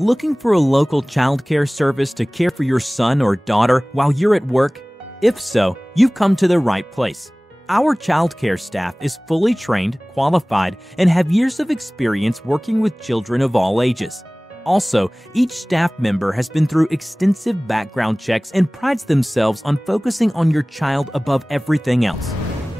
Looking for a local childcare service to care for your son or daughter while you're at work? If so, you've come to the right place. Our childcare staff is fully trained, qualified, and have years of experience working with children of all ages. Also, each staff member has been through extensive background checks and prides themselves on focusing on your child above everything else.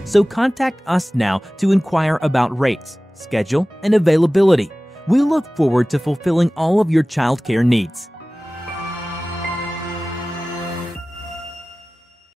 So contact us now to inquire about rates, schedule, and availability. We look forward to fulfilling all of your childcare needs.